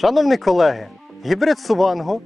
Шановні колеги, гібрид Суванго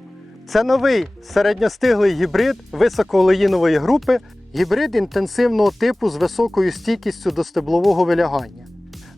це новий середньостиглий гібрид високоолеїнової групи, гібрид інтенсивного типу з високою стійкістю до стеблового вилягання.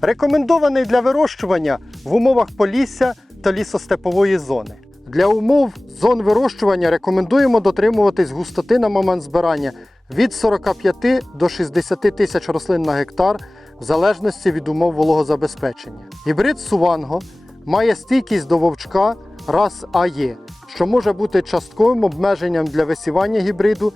Рекомендований для вирощування в умовах полісся та лісостепової зони. Для умов зон вирощування рекомендуємо дотримуватись густоти на момент збирання від 45 до 60 тисяч рослин на гектар в залежності від умов вологозабезпечення. Гібрид Суванго має стійкість до вовчка рас АЄ, що може бути частковим обмеженням для висівання гібриду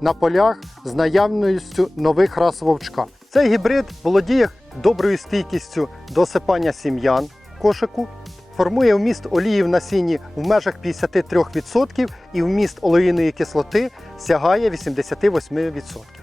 на полях з наявністю нових рас вовчка. Цей гібрид володіє доброю стійкістю до осипання сім'ян кошику, формує вміст олії в насінні в межах 53% і вміст олеїної кислоти сягає 88%.